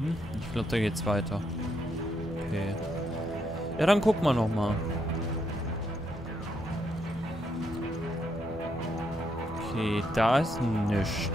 Mhm. Ich glaube, da geht's weiter. Okay. Ja, dann gucken wir noch mal. Okay, da ist nichts.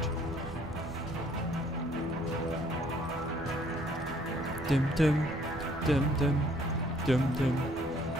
Dim dim dim dim dim dim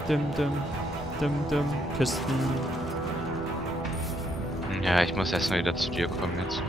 dim dim dim dim Kisten. Ja, ich muss erst mal wieder zu dir kommen jetzt.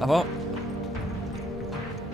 Aber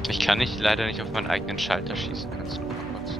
Ich kann nicht leider nicht auf meinen eigenen Schalter schießen. Kannst du mal kurz.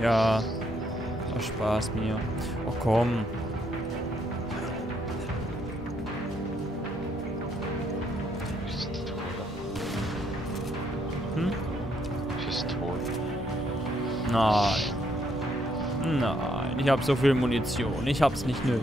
Ja, Spaß mir. Oh komm. Nein. Nein, ich habe so viel Munition. Ich hab's nicht nötig.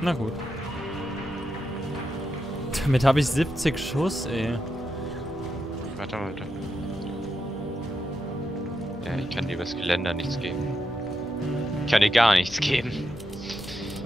Na gut. Damit habe ich 70 Schuss, ey. Warte, warte. Ja, ich kann dir übers Geländer nichts geben. Ich kann dir gar nichts geben.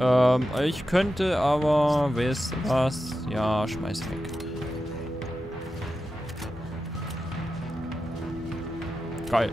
Ähm, ich könnte aber, weißt was? Ja, schmeiß weg. Geil.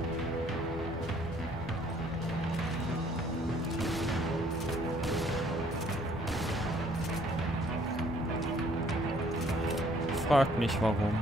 Frag nicht warum.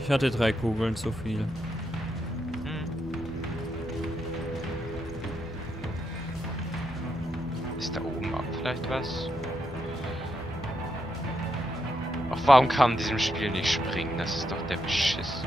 Ich hatte drei Kugeln zu viel. Hm. Ist da oben auch vielleicht was? Warum kann man in diesem Spiel nicht springen? Das ist doch der Beschiss.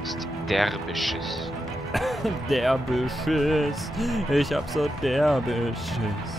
Das ist der Beschiss. Der Beschiss. Ich hab so der Beschiss.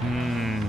Hm.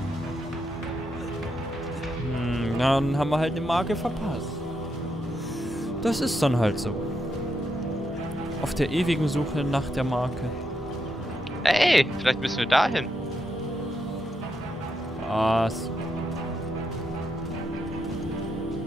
Hm, dann haben wir halt eine Marke verpasst. Das ist dann halt so. Auf der ewigen Suche nach der Marke. Ey, vielleicht müssen wir dahin. Was?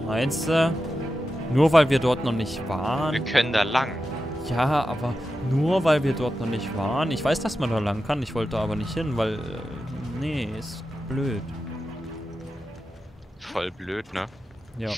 Meinst du? Nur weil wir dort noch nicht Wir waren? können da lang. Ja, aber nur weil wir dort noch nicht waren. Ich weiß, dass man da lang kann. Ich wollte aber nicht hin, weil... Äh, nee, ist blöd. Voll blöd, ne? Ja.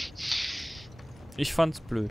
Ich fand's blöd.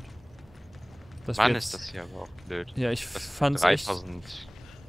Dass Mann, wir ist das hier aber auch blöd. Ja, ich Das fand's echt... 3000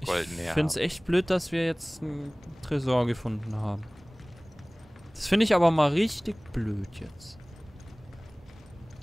Ich Gold mehr. find's echt blöd, dass wir jetzt einen Tresor gefunden haben. Das finde ich aber mal richtig blöd jetzt.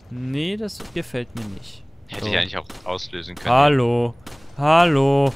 Nee, das gefällt mir nicht. Hätte So. ich eigentlich auch auslösen können. Hallo. Hallo.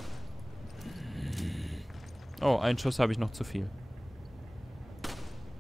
Oh, einen Schuss habe ich noch zu viel.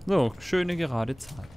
So, schöne gerade Zahl.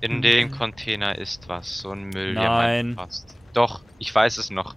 In dem Container ist was. So ein Müll, der Nein. passt. Doch, ich weiß es noch.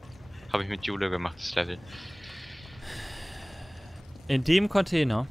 Habe ich mit Jule gemacht, das Level. In dem Container.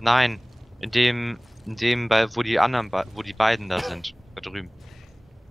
Nein, in dem, in dem, bei, wo die anderen, wo die beiden da sind, da drüben.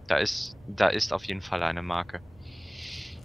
Da ist, da ist auf jeden Fall eine Marke.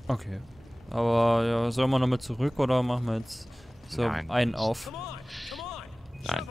Okay. Aber ja, sollen wir nochmal zurück oder machen wir jetzt so Nein. einen auf? Nein.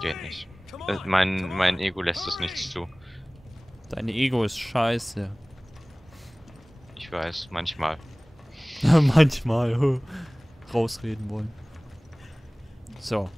Geht nicht. Äh, mein, mein Ego lässt es nicht zu. Dein Ego ist scheiße. Weiß, manchmal. Manchmal rausreden wollen. So.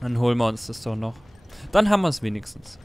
Dann holen wir uns das doch noch. Dann haben wir es wenigstens.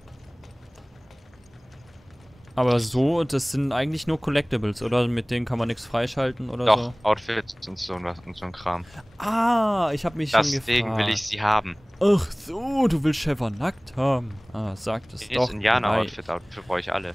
Aber so, das sind eigentlich nur Collectibles, oder? Mit denen kann man nichts freischalten oder Doch, so? Outfits und so, was- und so ein Kram. Ah, ich habe mich schon Deswegen gefragt. will ich sie haben. Ach so, du willst Sheva nackt haben. Ah, sag das Das doch. Indianer-Outfit, Outfit brauche ich alle.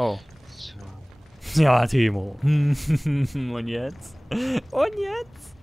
Oh. So. Ja, Timo. Und jetzt? Und jetzt?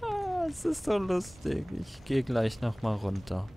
Ah, es ist so lustig. Ich gehe gleich nochmal runter.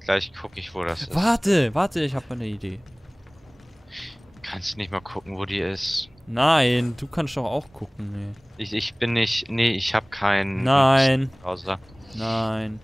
Gleich gucke ich, wo das ist. Warte, warte, ich habe eine Idee. Kannst du nicht mal gucken, wo die ist? Nein, du kannst doch auch gucken. Nee. Ich, ich bin nicht. Nee, ich habe keinen. Nein, Browser. nein.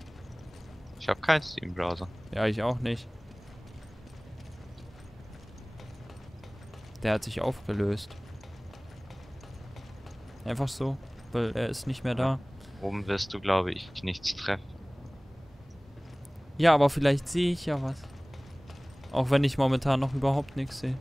Ich habe keinen Steam-Browser. Ja, ich auch nicht. Der hat sich aufgelöst. Einfach so, weil er ist nicht mehr da. Oben wirst du, glaube ich, nichts treffen. Ja, aber vielleicht sehe ich ja was. Auch wenn ich momentan noch überhaupt nichts sehe.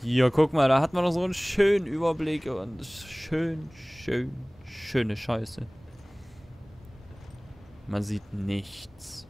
Hier, guck mal, da hat man doch so einen schönen Überblick und schön, schön, schöne Scheiße. Man sieht nichts.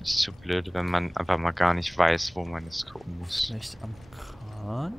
Ist zu blöd, wenn man einfach mal gar nicht weiß, wo man es gucken muss. Vielleicht am Kran?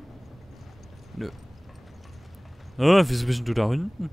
Nö. Ah, wieso bist du da unten?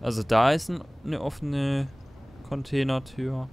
Also da ist ein, eine offene Containertür.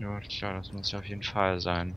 Ja, klar, das muss ja auf jeden Fall sein.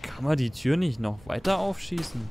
Kann man die Tür nicht noch weiter aufschießen?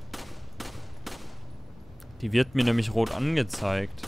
Die wird mir nämlich rot angezeigt.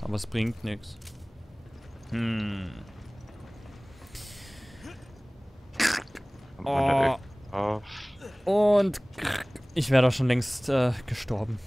Aber es bringt nichts. Hm. Oh. Und ich wäre doch schon längst äh, gestorben.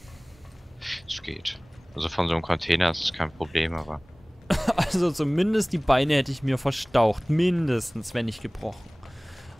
Geht. Also von so einem Container ist es kein Problem, aber. Also zumindest die Beine hätte ich mir verstaucht. Mindestens, wenn nicht gebrochen.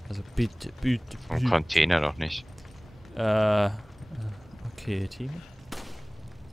Also bitte, bitte, Vom bitte. Container doch nicht. Äh, äh, okay, Team.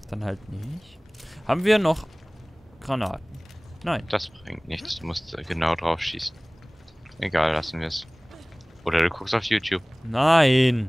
Dann halt nicht. Haben wir noch Granaten? Nein. Das bringt nichts. Du musst äh, genau drauf schießen. Egal, lassen wir es. Oder du guckst auf YouTube. Nein.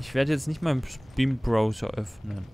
Ich werde jetzt nicht meinen Beam Browser öffnen.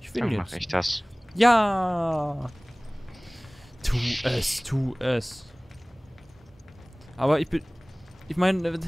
Ich will Dann jetzt. mache ich das. Ja. Tu es, tu es. Aber ich bin. Ich meine, äh,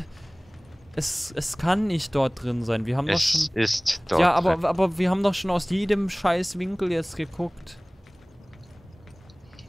es, es kann nicht dort drin sein. Wir haben doch schon. Es ist dort. ja, aber, drin. aber wir haben doch schon aus jedem scheiß Winkel jetzt geguckt.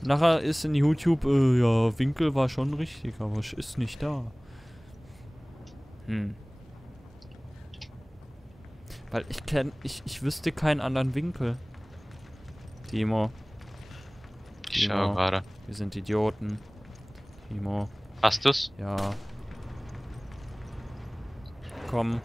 Nachher ist in YouTube, äh, ja, Winkel war schon richtig, aber es ist nicht da. Hm. Weil ich kenn, ich, ich wüsste keinen anderen Winkel. Timo, Ich schau gerade. wir sind Idioten. Timo, Hast du's? ja. Komm,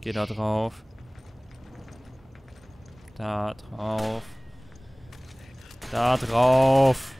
geh da drauf. Da drauf. Da drauf.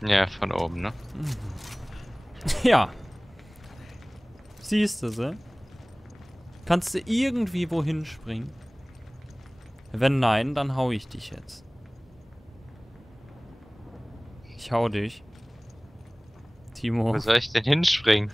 Ja, von oben, ne? Ja. Siehst du sie? Kannst du irgendwie wohin springen? Wenn nein, dann hau ich dich jetzt. Ich hau dich. Timo. Wo soll ich denn hinspringen?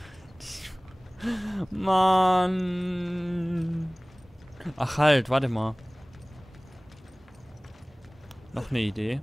Mann. Ach halt, warte mal. Noch eine Idee.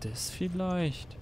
Das vielleicht.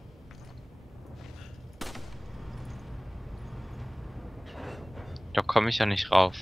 Da komme ich ja nicht rauf.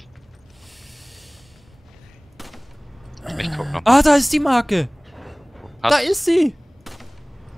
Ich guck noch. Ah, da ist die Marke. Hast- Da ist sie.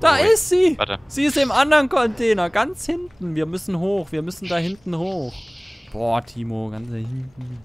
Da Wo? ist sie. Warte. Sie ist im anderen Container, ganz hinten. Wir müssen hoch, wir müssen da hinten hoch. Boah, Timo, ganz da hinten.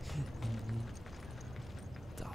Da,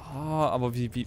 aber wie, wie...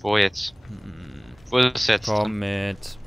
Wo jetzt? Hm, Wo ist es jetzt? komm mit.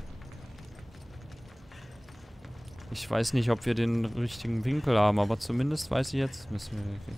Ich weiß nicht, ob wir den richtigen Winkel haben, aber zumindest weiß ich jetzt... Müssen wir...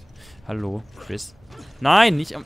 Hallo, Chris. Nein, nicht am...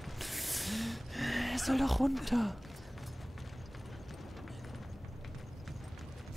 Er soll doch runter.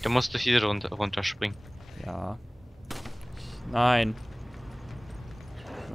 Da musst du hier runter, runterspringen. Ja. Nein.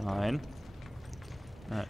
Nein. Nein.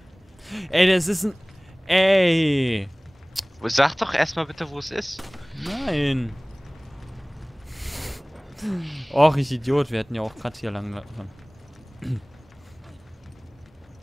Ey, das ist ein... Ey. Sag doch erstmal bitte, wo es ist. Nein. Och, ich Idiot. Wir hätten ja auch gerade hier lang...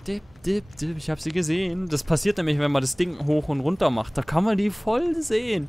Dip, dip, dip. Ich habe sie gesehen. Das passiert nämlich, wenn man das Ding hoch und runter macht. Da kann man die voll sehen.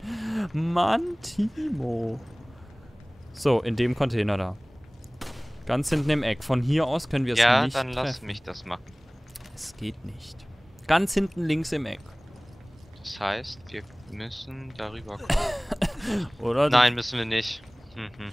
Mann, Timo. So, in dem Container da. Ganz hinten im Eck. Von hier aus können wir es ja, nicht dann lass treffen. mich das machen. Es geht nicht. Ganz hinten links im Eck. Das heißt, wir müssen darüber kommen. Oder? Nein, müssen wir nicht. Mhm.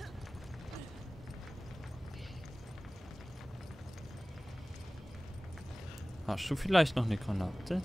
Hast du vielleicht noch eine Granate?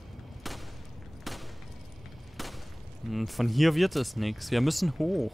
Hm, von hier wird es nichts. Wir müssen hoch.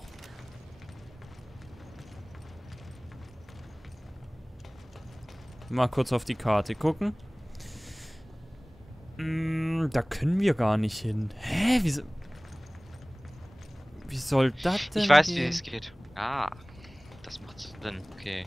Mal kurz auf die Karte gucken. Mm, da können wir gar nicht hin. Hä? Wie, so wie soll das denn Ich weiß, gehen? wie es geht. Ah, das macht Sinn. Okay.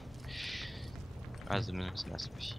Also wir müssen erstmal hier.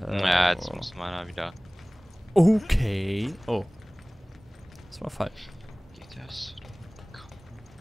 Ja, jetzt muss man da wieder. Okay. Oh. Das war falsch. Geht das?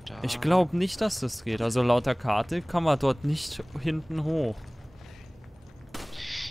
Da. Ich glaube nicht, dass das geht. Also laut der Karte kann man dort nicht hinten hoch.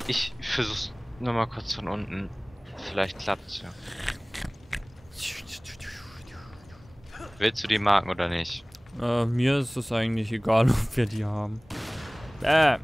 Ich versuch's nochmal kurz von unten. Vielleicht klappt's ja. Willst du die Marken oder nicht? Äh, mir ist es eigentlich egal, ob wir die haben. Bäm.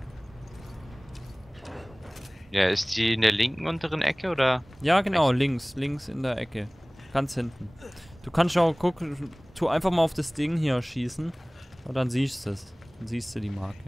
Ja, ist die in der linken unteren Ecke oder? Ja, genau, links. Links in der Ecke. Ganz hinten. Du kannst auch gucken, tu einfach mal auf das Ding hier schießen. Und dann siehst du es. Dann siehst du die Marke.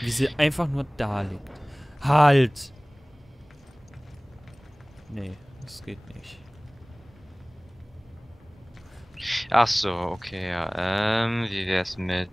Wie sie einfach nur da liegt. Halt! Nee, das geht nicht. Ach so, okay, ja. Ähm, wie wär's mit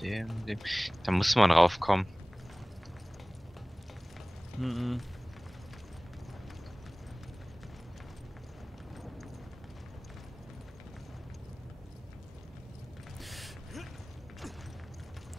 dem, dem? Da muss man raufkommen. Mhm.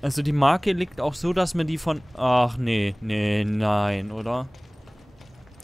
Also die Marke liegt auch so, dass man die von... Ach nee, nee, nein, oder?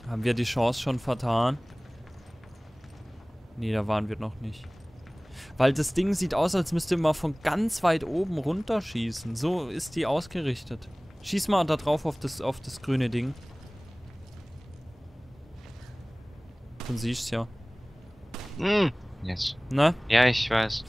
Haben wir die Chance schon vertan? Nee, da waren wir noch nicht. Weil das Ding sieht aus, als müsste man von ganz weit oben runterschießen. So ist die ausgerichtet. Schieß mal da drauf auf das, auf das grüne Ding. Dann siehst ja. Hm, jetzt. Ne? Ja, ich weiß.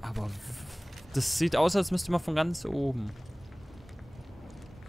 Aber das sieht aus, als müsste man von ganz oben.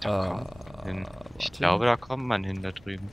Da kommt man hin. Ich warte. glaube, da kommt man hin da drüben.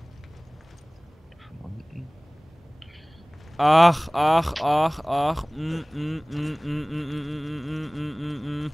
Von unten. Ach, ach, ach, ach. Mm, mm, mm, mm, mm, mm, mm, mm, mm, mm.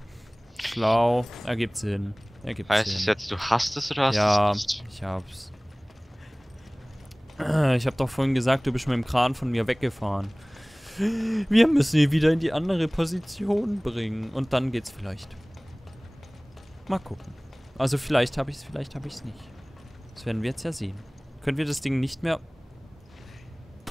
Schlau. Ergibt Sinn. Ergibt Heißt Sinn. es jetzt, du hast es oder hast Ja, du es nicht? ich hab's. Äh, Ich hab doch vorhin gesagt, du bist mit dem Kran von mir weggefahren. Wir müssen ihn wieder in die andere Position bringen. Und dann geht's vielleicht. Mal gucken. Also vielleicht habe ich's, vielleicht habe ich's nicht. Das werden wir jetzt ja sehen. Können wir das Ding nicht mehr...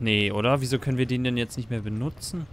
Nee, oder? Wieso können wir den denn jetzt nicht mehr benutzen?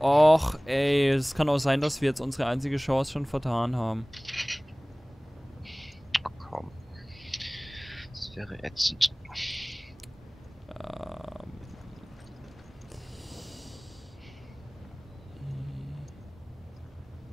Och, ey, es kann auch sein, dass wir jetzt unsere einzige Chance schon vertan haben. Komm. Das wäre ätzend. Ähm.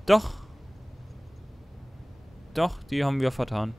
Doch. Doch, die haben wir vertan.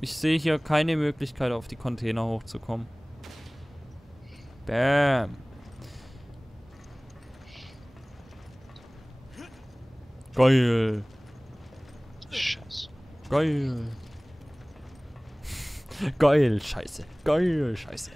Ich sehe hier keine Möglichkeit, auf die Container hochzukommen. Bam. Geil. Scheiße. Geil. Geil, scheiße. Geil, scheiße.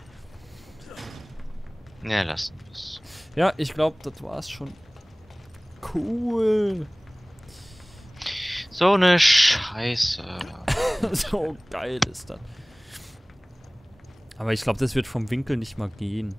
Ja, lassen wir's. Ja, ich glaube, das war's schon. Cool. So eine Scheiße. so geil ist das. Aber ich glaube, das wird vom Winkel nicht mal gehen.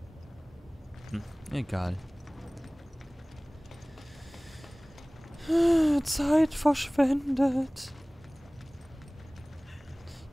Hm, egal. Zeit verschwendet.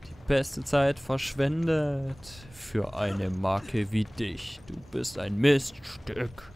Die beste Zeit verschwendet. Für eine Marke wie dich. Du bist ein Miststück.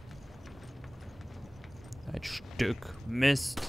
Ein Stück Mist.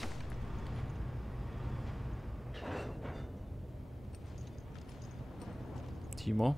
Timo.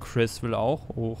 Chris will auch hoch.